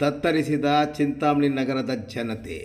ತತ್ತರಿಸಿದ ಚಿಂತಾಮಣಿ ನಗರದ ಜನತೆ.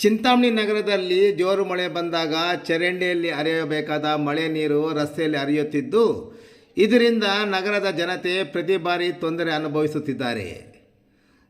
ಚಿಂತಾಮಣಿ ನಗರದಲ್ಲಿ ಜೋರು ಮಳೆ ಬಂದಾಗ ಚರಂಡಿಯಲ್ಲಿ ಹರಿಯಬೇಕಾದ ಮಳೆ ನೀರು ರಸ್ತೆಯಲ್ಲಿ ಹರಿಯುತ್ತಿದ್ದು, ಇದರಿಂದ ನಗರದ ಜನತೆ ಪ್ರತಿ ಬಾರಿ ತೊಂದರೆ ಅನುಭವಿಸುತ್ತಿದ್ದಾರೆ.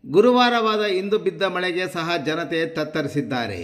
ಗುರುವಾರವಾದ ಇಂದು ಬಿದ್ದ ಮಳೆಗೆ ಸಹ ಜನತೆ ತತ್ತರಿಸಿದ್ದಾರೆ.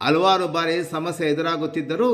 ಹಲವಾರು ಬಾರಿ ಸಮಸ್ಯೆ ಎದುರಾಗುತ್ತಿದ್ದರೂ,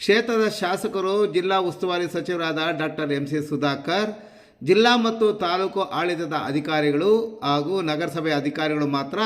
ಕ್ಷೇತ್ರದ ಶಾಸಕರು ಜಿಲ್ಲಾ ಉಸ್ತುವಾರಿ ಸಚಿವರಾದ ಡಾಕ್ಟರ್ ಎಂ ಸಿ ಸುಧಾಕರ್ ಜಿಲ್ಲಾ ಮತ್ತು ತಾಲೂಕು ಆಡಳಿತದ ಅಧಿಕಾರಿಗಳು ಹಾಗೂ ನಗರಸಭೆ ಅಧಿಕಾರಿಗಳು ಮಾತ್ರ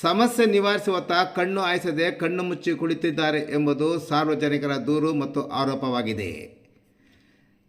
ಸಮಸ್ಯೆ ನಿವಾರಿಸುವತ್ತ ಕಣ್ಣು ಹಾಯಿಸದೆ ಕಣ್ಣು ಮುಚ್ಚಿ ಕುಳಿತಿದ್ದಾರೆ ಎಂಬುದು ಸಾರ್ವಜನಿಕರ ದೂರು ಮತ್ತು ಆರೋಪವಾಗಿದೆ.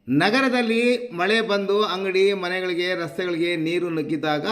ನಗರದಲ್ಲಿ ಮಳೆ ಬಂದು ಅಂಗಡಿ ಮನೆಗಳಿಗೆ ರಸ್ತೆಗಳಿಗೆ ನೀರು ನುಗ್ಗಿದಾಗ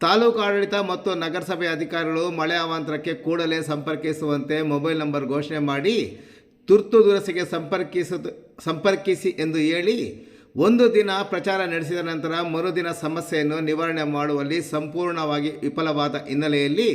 ತಾಲೂಕು ಆಡಳಿತ ಮತ್ತು ನಗರಸಭೆ ಅಧಿಕಾರಿಗಳು ಮಳೆ ಅವಾಂತರಕ್ಕೆ ಕೂಡಲೇ ಸಂಪರ್ಕಿಸುವಂತೆ ಮೊಬೈಲ್ ನಂಬರ್ ಘೋಷಣೆ ಮಾಡಿ ತುರ್ತು ದುರಸ್ತಿಗೆ ಸಂಪರ್ಕಿಸ, ಸಂಪರ್ಕಿಸಿ ಎಂದು ಹೇಳಿ ಒಂದು ದಿನ ಪ್ರಚಾರ ನಡೆಸಿದ ನಂತರ ಮರುದಿನ ಸಮಸ್ಯೆಯನ್ನು ನಿವಾರಣೆ ಮಾಡುವಲ್ಲಿ ಸಂಪೂರ್ಣವಾಗಿ ವಿಫಲವಾದ ಹಿನ್ನೆಲೆಯಲ್ಲಿ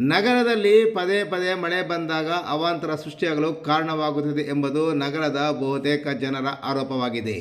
ನಗರದಲ್ಲಿ ಪದೇ ಪದೇ ಮಳೆ ಬಂದಾಗ ಅವಾಂತರ ಸೃಷ್ಟಿಯಾಗಲು ಕಾರಣವಾಗುತ್ತದೆ ಎಂಬುದು ನಗರದ ಬಹುತೇಕ ಜನರ ಆರೋಪವಾಗಿದೆ.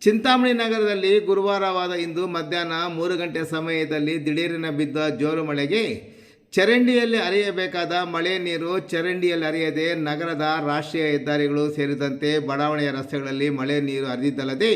ಚಿಂತಾಮಣಿ ನಗರದಲ್ಲಿ ಗುರುವಾರವಾದ ಇಂದು ಮಧ್ಯಾಹ್ನ ಮೂರು ಗಂಟೆ ಸಮಯದಲ್ಲಿ ದಿಢೀರಿನ ಬಿದ್ದ ಜೋರು ಮಳೆಗೆ ಚರಂಡಿಯಲ್ಲಿ ಹರಿಯಬೇಕಾದ ಮಳೆ ನೀರು ಚರಂಡಿಯಲ್ಲಿ ಹರಿಯದೆ ನಗರದ ರಾಷ್ಟ್ರೀಯ ಹೆದ್ದಾರಿಗಳು ಸೇರಿದಂತೆ ಬಡಾವಣೆಯ ರಸ್ತೆಗಳಲ್ಲಿ ಮಳೆ ನೀರು ಹರಿದಿದ್ದಲ್ಲದೆ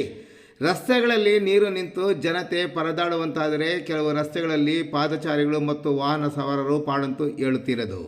ರಸ್ತೆಗಳಲ್ಲಿ ನೀರು ನಿಂತು ಜನತೆ ಪರದಾಡುವಂತಾದರೆ ಕೆಲವು ರಸ್ತೆಗಳಲ್ಲಿ ಪಾದಚಾರಿಗಳು ಮತ್ತು ವಾಹನ ಸವಾರರು ಪಾಡಂತೂ ಹೇಳುತ್ತಿರದು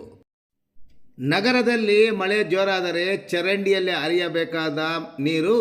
ನಗರದಲ್ಲಿ ಮಳೆ ಜೋರಾದರೆ ಚರಂಡಿಯಲ್ಲಿ ಹರಿಯಬೇಕಾದ ನೀರು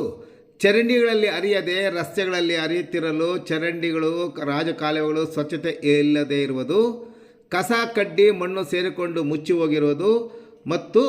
ಚರಂಡಿಗಳಲ್ಲಿ ಹರಿಯದೆ ರಸ್ತೆಗಳಲ್ಲಿ ಹರಿಯುತ್ತಿರಲು ಚರಂಡಿಗಳು, ರಾಜಕಾಲುವೆಗಳು ಸ್ವಚ್ಛತೆ ಇಲ್ಲದೆ ಇರುವುದು ಕಸ ಕಡ್ಡಿ ಮಣ್ಣು ಸೇರಿಕೊಂಡು ಮುಚ್ಚಿ ಹೋಗಿರೋದು ಮತ್ತು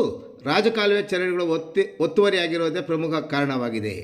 ರಾಜಕಾಲುವೆ ಚರಂಡಿಗಳು ಒತ್ತಿ ಒತ್ತುವರಿಯಾಗಿರುವುದೇ ಪ್ರಮುಖ ಕಾರಣವಾಗಿದೆ.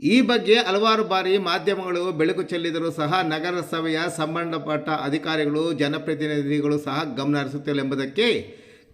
ಈ ಬಗ್ಗೆ ಹಲವಾರು ಬಾರಿ ಮಾಧ್ಯಮಗಳು ಬೆಳಕು ಚೆಲ್ಲಿದರೂ ಸಹ ನಗರಸಭೆಯ ಸಂಬಂಧಪಟ್ಟ ಅಧಿಕಾರಿಗಳು, ಜನಪ್ರತಿನಿಧಿಗಳು ಸಹ ಗಮನ ಹರಿಸುತ್ತಿಲ್ಲ ಎಂಬುದಕ್ಕೆ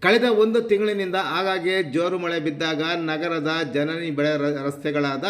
ಕಳೆದ ಒಂದು ತಿಂಗಳಿನಿಂದ ಆಗಾಗ್ಗೆ ಜೋರು ಮಳೆ ಬಿದ್ದಾಗ ನಗರದ ಜನನಿ ಬೆಳೆ ರಸ್ತೆಗಳಾದ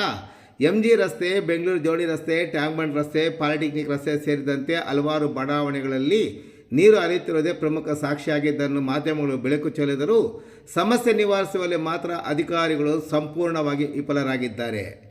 ಎಂ ಜಿ ರಸ್ತೆ, ಬೆಂಗಳೂರು ಜೋಡಿ ರಸ್ತೆ, ಟ್ಯಾಂಕ್ ಬಂಡ್ ರಸ್ತೆ, ಪಾಲಿಟೆಕ್ನಿಕ್ ರಸ್ತೆ ಸೇರಿದಂತೆ ಹಲವಾರು ಬಡಾವಣೆಗಳಲ್ಲಿ ನೀರು ಹರಿಯುತ್ತಿರುವುದೇ ಪ್ರಮುಖ ಸಾಕ್ಷಿಯಾಗಿದ್ದನ್ನು ಮಾಧ್ಯಮಗಳು ಬೆಳಕು ಚೆಲ್ಲಿದರೂ ಸಮಸ್ಯೆ ನಿವಾರಿಸುವಲ್ಲಿ ಮಾತ್ರ ಅಧಿಕಾರಿಗಳು ಸಂಪೂರ್ಣವಾಗಿ ವಿಫಲರಾಗಿದ್ದಾರೆ.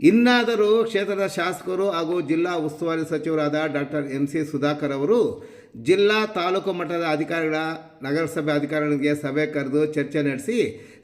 ಇನ್ನಾದರೂ ಕ್ಷೇತ್ರದ ಶಾಸಕರು ಹಾಗೂ ಜಿಲ್ಲಾ ಉಸ್ತುವಾರಿ ಸಚಿವರಾದ ಡಾಕ್ಟರ್ ಎಂ. ಸಿ. ಸುಧಾಕರ್ ಅವರು ಜಿಲ್ಲಾ ತಾಲೂಕು ಮಟ್ಟದ ಅಧಿಕಾರಿಗಳ, ನಗರಸಭೆ ಅಧಿಕಾರಿಗಳಿಗೆ ಸಭೆ ಕರೆದು ಚರ್ಚೆ ನಡೆಸಿ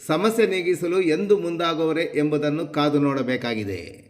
ಸಮಸ್ಯೆ ನೀಗಿಸಲು ಎಂದು ಮುಂದಾಗುವರೆ ಎಂಬುದನ್ನು ಕಾದು ನೋಡಬೇಕಾಗಿದೆ.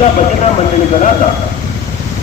ವಿವಿಧ ಭಜನಾ ಮಂಡಳಿಗಳಾದ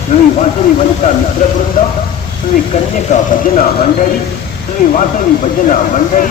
ಶ್ರೀ ವಾಸವಿ ವನಿತಾ ಮಿತ್ರ ಬೃಂದ ಶ್ರೀ ಕನ್ಯಕಾ ಭಜನಾ ಮಂಡಳಿ ಶ್ರೀ ವಾಸವಿ ಭಜನಾ ಮಂಡಳಿ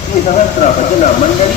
ಶ್ರೀ ಸಹಸ್ರ ಭಜನಾ ಮಂಡಳಿ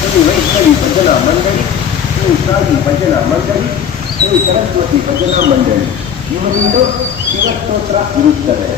ಶ್ರೀ ವೈಷ್ಣವಿ ಭಜನಾ ಮಂಡಳಿ ಶ್ರೀ ಸಾಯಿ ಭಜನಾ ಮಂಡಳಿ ಶ್ರೀ ಸರಸ್ವತಿ ಭಜನಾ ಮಂಡಳಿ ಇವರಿಂದ ಶಿವಸ್ತೋತ್ರ ಇರುತ್ತದೆ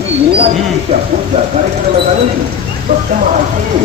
ಈ ಎಲ್ಲ ವಿಶೇಷ ಪೂಜಾ ಕಾರ್ಯಕ್ರಮಗಳಲ್ಲಿ ಭಕ್ತಮ ಆಶೆಯು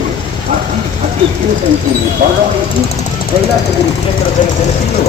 ಅತಿ ಅತಿ ಹೆಚ್ಚಿನ ಸಂಖ್ಯೆಯಲ್ಲಿ ಭಾಗವಹಿಸಿ ಕೈಲಾಸಗಿರಿ ಕ್ಷೇತ್ರದಲ್ಲಿ ನೆಲೆಸಿರುವ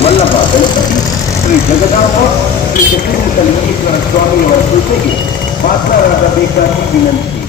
ಶ್ರೀ ವಲ್ಲಭ ಗಣಪತಿ ಶ್ರೀ ಜಗದಾಂಬ ಶ್ರೀ ಚಕ್ರಮುಖ ಲಿಂಗೇಶ್ವರ ಸ್ವಾಮಿಯವರ ಜೊತೆಗೆ ಮಾತನಾಡಬೇಕಾಗಿ ವಿನಂತಿ